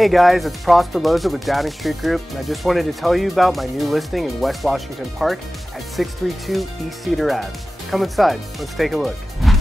Hey guys, it's Prosper Loza with Downing Street Group, and I just wanted to tell you about my new listing in West Washington Park at 632 East Cedar Ave. Come inside, let's take a look.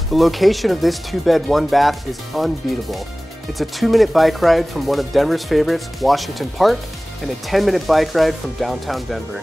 The location of this two bed, one bath is unbeatable. It's a two minute bike ride from one of Denver's favorites, Washington Park, and a 10 minute bike ride from downtown Denver.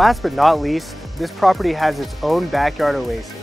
Last but not least, this property has its own backyard oasis.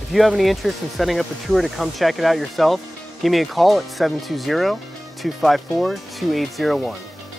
If you have any interest in setting up a tour to come check it out yourself, give me a call at 720-254-2801.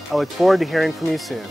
I look forward to hearing from you soon.